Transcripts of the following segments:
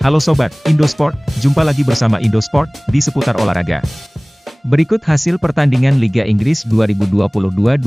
Halo Sobat, Indosport, jumpa lagi bersama Indosport, di seputar olahraga. Berikut hasil pertandingan Liga Inggris 2022-2023,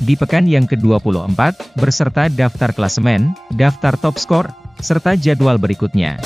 di pekan yang ke-24, beserta daftar klasemen, daftar top skor, serta jadwal berikutnya.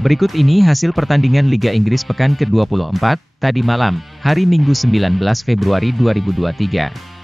Berikut ini hasil pertandingan Liga Inggris pekan ke-24, tadi malam, hari Minggu 19 Februari 2023.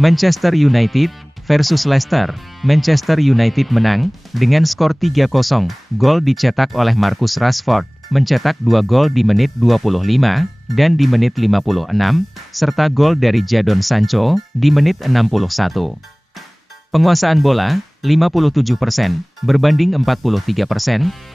Manchester United versus Leicester. Manchester United menang dengan skor 3-0. Gol dicetak oleh Marcus Rashford, mencetak 2 gol di menit 25 dan di menit 56, serta gol dari Jadon Sancho di menit 61. Penguasaan bola, 57%, berbanding 43%,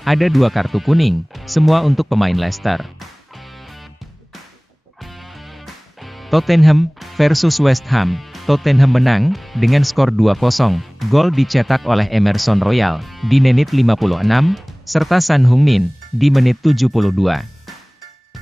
ada dua kartu kuning, semua untuk pemain Leicester. Tottenham versus West Ham Tottenham menang, dengan skor 2-0, gol dicetak oleh Emerson Royal, di menit 56, serta San Heung-min, di menit 72.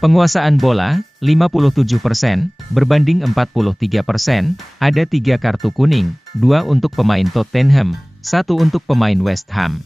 Penguasaan bola, 57%, berbanding 43%, ada tiga kartu kuning, dua untuk pemain Tottenham, satu untuk pemain West Ham.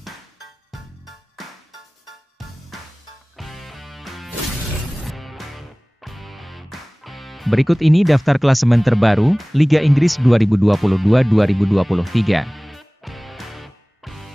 Berikut ini daftar klasemen terbaru, Liga Inggris 2022-2023.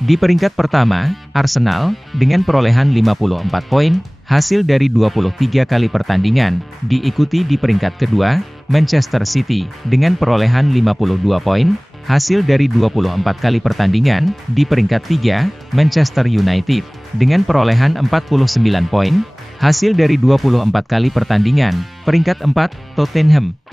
Di peringkat pertama, Arsenal, dengan perolehan 54 poin, hasil dari 23 kali pertandingan, diikuti di peringkat kedua, Manchester City, dengan perolehan 52 poin, hasil dari 24 kali pertandingan, di peringkat tiga, Manchester United, dengan perolehan 49 poin, Hasil dari 24 kali pertandingan, peringkat 4, Tottenham,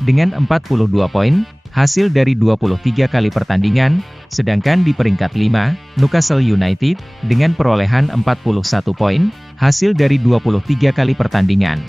dengan 42 poin, hasil dari 23 kali pertandingan, sedangkan di peringkat 5, Newcastle United, dengan perolehan 41 poin, hasil dari 23 kali pertandingan.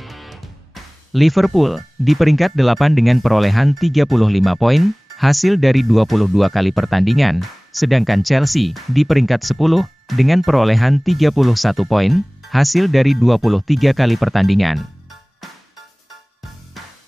Liverpool, di peringkat 8 dengan perolehan 35 poin, hasil dari 22 kali pertandingan, sedangkan Chelsea, di peringkat 10, dengan perolehan 31 poin, hasil dari 23 kali pertandingan.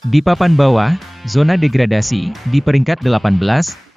Di papan bawah, zona degradasi, di peringkat 18,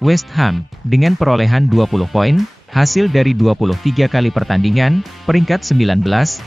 West Ham, dengan perolehan 20 poin, hasil dari 23 kali pertandingan, peringkat 19,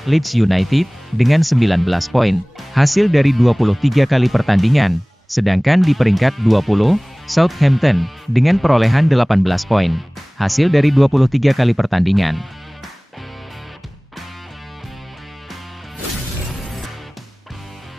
Leeds United, dengan 19 poin, hasil dari 23 kali pertandingan, sedangkan di peringkat 20, Southampton, dengan perolehan 18 poin, hasil dari 23 kali pertandingan.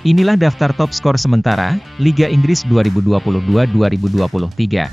Inilah daftar top skor sementara, Liga Inggris 2022-2023.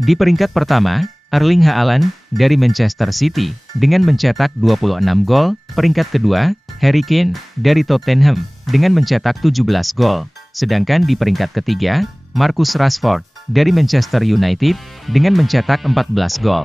Di peringkat pertama, Erling Haaland, dari Manchester City, dengan mencetak 26 gol, peringkat kedua, Harry Kane, dari Tottenham, dengan mencetak 17 gol. Sedangkan di peringkat ketiga, Marcus Rashford, dari Manchester United, dengan mencetak 14 gol.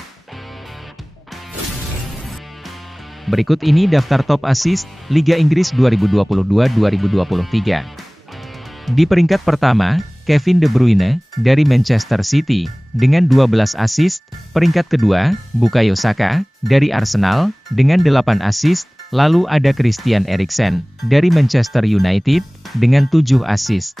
Berikut ini daftar top assist, Liga Inggris 2022-2023. Di peringkat pertama, Kevin De Bruyne, dari Manchester City, dengan 12 assist, peringkat kedua, Bukayo Saka, dari Arsenal, dengan 8 assist, lalu ada Christian Eriksen, dari Manchester United, dengan 7 assist.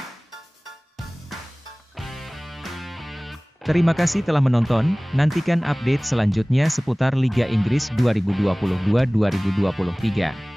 Terima kasih telah menonton, nantikan update selanjutnya seputar Liga Inggris 2022-2023.